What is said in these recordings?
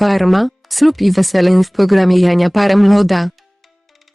Farma, ślub i wesele w programie Jania Parem Loda.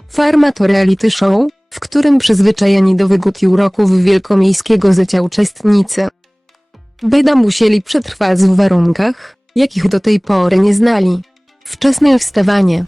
Farma to reality show, w którym przyzwyczajeni do wygód i uroków wielkomiejskiego życia uczestnicy będą musieli przetrwać w warunkach, jakich do tej pory nie znali. Wczesne wstawanie,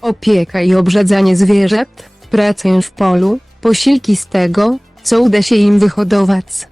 opieka i obrzedzanie zwierząt, pracę w polu, posiłki z tego, co uda się im wyhodować.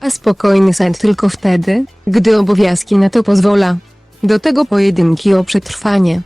A spokojny sen tylko wtedy, gdy obowiązki na to pozwala. Do tego pojedynki o przetrwanie.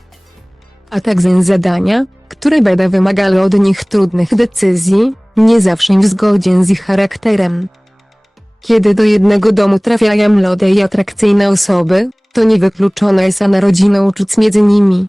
A także zadania, które będą wymagały od nich trudnych decyzji, nie zawsze w zgodzie z ich charakterem. Kiedy do jednego domu trafiają młode i atrakcyjne osoby, to niewykluczona jest narodzina uczuć między nimi.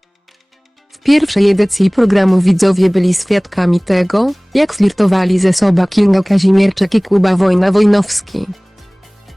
W pierwszej edycji programu widzowie byli świadkami tego, jak flirtowali ze sobą Kinga Kazimierczak i Kuba Wojna-Wojnowski.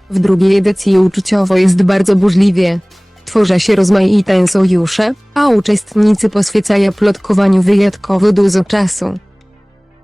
W drugiej edycji uczuciowo jest bardzo burzliwie. Tworzy się rozmaite sojusze, a uczestnicy poświęcają plotkowaniu wyjątkowo dużo czasu.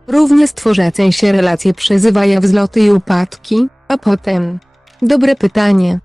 Również tworzące się relacje przezywają wzloty i upadki, a potem... Dobre pytanie.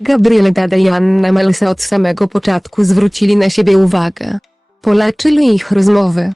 Gabriel Dada i Anna Melsa od samego początku zwrócili na siebie uwagę. Polaczyli ich rozmowy.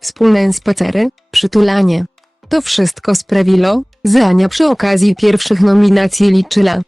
Wspólne spacery, przytulanie. To wszystko sprawiło, że Ania przy okazji pierwszych nominacji liczyła.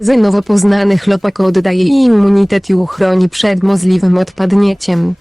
Ze nowo poznanych chłopak oddaje immunitet i uchroni przed możliwym odpadnięciem.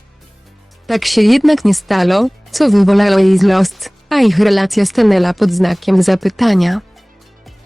Tak się jednak nie stało, co wywołało jej zlost, a ich relacja stanęła pod znakiem zapytania.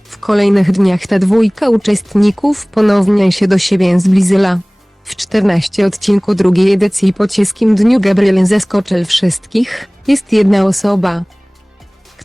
W kolejnych dniach ta dwójka uczestników ponownie się do siebie zbliżyła. W 14 odcinku drugiej edycji po cieskim dniu Gabriel zaskoczył wszystkich, jest jedna osoba,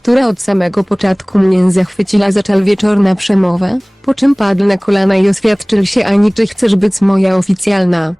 która od samego początku mnie zachwyciła zaczął wieczorna przemowę, po czym padł na kolana i oświadczył się Ani czy chcesz być moja oficjalna.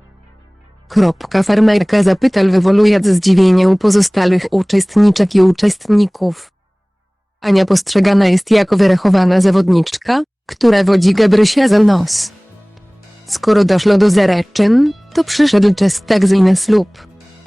Kropka farmerka zapytał wywołując zdziwienie u pozostałych uczestniczek i uczestników. Ania postrzegana jest jako wyrachowana zawodniczka, która wodzi Gabrysia za nos. Skoro doszło do zaręczyn, to przyszedł czas także na ślub.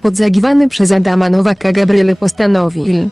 Podzagiwany przez Adama Nowaka Gabriel postanowił,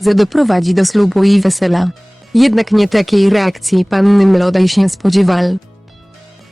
że doprowadzi do ślubu i wesela. Jednak nie takiej reakcji panny Mlodaj się spodziewał.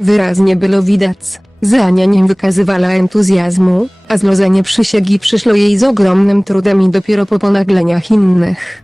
Wyraźnie było widać, że Ania nie wykazywała entuzjazmu, a złożenie przysięgi przyszło jej z ogromnym trudem i dopiero po ponagleniach innych.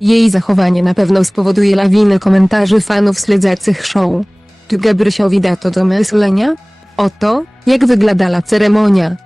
Jej zachowanie na pewno spowoduje lawinę komentarzy fanów śledzących show. Czy Gabrysiowi da to do myślenia? Oto, jak wyglądała ceremonia.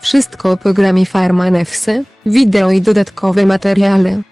Wszystko o programie Farma Nefsy, wideo i dodatkowe materiały.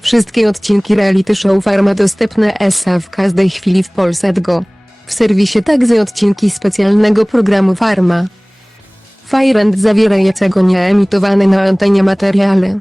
Wszystkie odcinki reality show Farma dostępne ESA w każdej chwili w Polsat Go. W serwisie także odcinki specjalnego programu Farma. Fire zawierającego nieemitowane na antenie materiały.